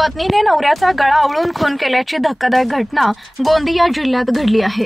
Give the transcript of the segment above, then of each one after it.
पत्नीने नवऱ्याचा गळा आवळून खून केल्याची धक्कादायक घटना गोंदिया जिल्ह्यात घडली आहे.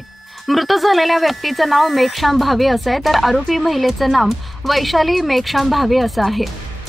मृत झालेल्या व्यक्तीचं नाव मेघश्याम भावे असं आहे तर आरोपी महिलेचं नाव वैशाली मेघश्याम भावे असं आहे.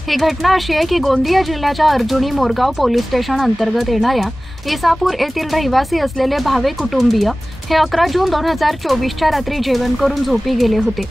ही घटना अशी आहे की गोंदिया जिल्ह्याच्या अर्जुनी मोरगाव पोलीस स्टेशन अंतर्गत येणाऱ्या इसापूर येथील रहिवासी असलेले भावे कुटुंबीय हे अकरा जून दोन हजार चोवीसच्या रात्री जेवण करून झोपी गेले होते.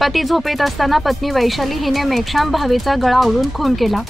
पती झोपेत असताना पत्नी वैशाली हिने मेघश्याम भावेचा गळा आवळून खून केला.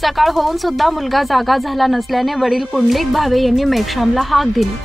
सकाळ होऊन सुद्धा मुलगा जागा झाला नसल्याने वडील कुंडलिक भावे यांनी मेघश्यामला हाक दिली.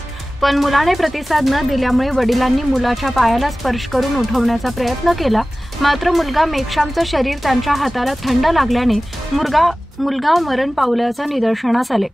पण मुलाने प्रतिसाद न दिल्यामुळे वडिलांनी मुलाच्या पायाला स्पर्श करून उठवण्याचा प्रयत्न केला. मात्र मुलगा मेघश्यामचं शरीर त्यांच्या हाताला थंड लागल्याने मुलगा मुलगा मरण पावल्याचं निदर्शनास आले.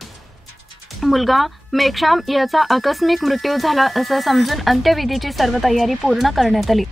मुलगा मेघश्याम याचा आकस्मिक मृत्यू झाला असं समजून अंत्यविधीची सर्व तयारी पूर्ण करण्यात आली.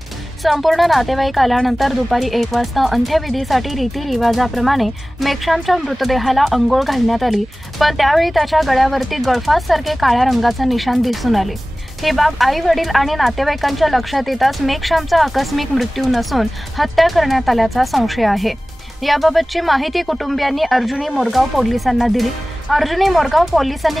संपूर्ण नातेवाईक आल्यानंतर दुपारी एक वाजता अंत्यविधीसाठी रीतिरिवाजाप्रमाणे मेघश्यामच्या मृतदेहाला अंघोळ घालण्यात आली. पण त्यावेळी त्याच्या गळ्यावरती गळफाससारखे काळ्या रंगाचं निशाण दिसून आले. ही बाब आई वडील आणि नातेवाईकांच्या लक्षात येताच मेघश्यामचा आकस्मिक मृत्यू नसून हत्या करण्यात आल्याचा संशय आहे. याबाबतची माहिती कुटुंबियांनी अर्जुनी मोरगाव पोलिसांना दिली. अर्जुनी मोरगाव पोलिसांनी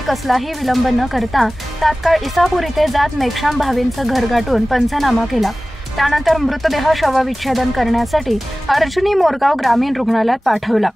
कसलाही विलंब न करता तात्काळ इसापूर इथे जात मेघश्याम भावेंचं घर गाठून पंचनामा केला. त्यानंतर मृतदेह शवविच्छेदन करण्यासाठी अर्जुनी मोरगाव ग्रामीण रुग्णालयात पाठवला.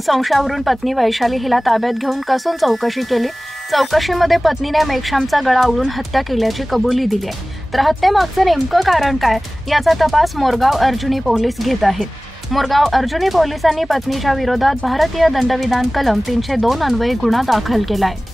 संशयावरून पत्नी वैशाली हिला ताब्यात घेऊन कसून चौकशी केली. चौकशीमध्ये पत्नीने मेघशामचा गळा उडून हत्या केल्याची कबुली दिली आहे. तर हत्येमागचं नेमकं कारण काय याचा तपास मोरगाव अर्जुनी पोलीस घेत आहेत. मोरगाव अर्जुनी पोलिसांनी पत्नीच्या विरोधात भारतीय दंडविधान कलम तीनशे दोन अन्वये गुन्हा दाखल केला आहे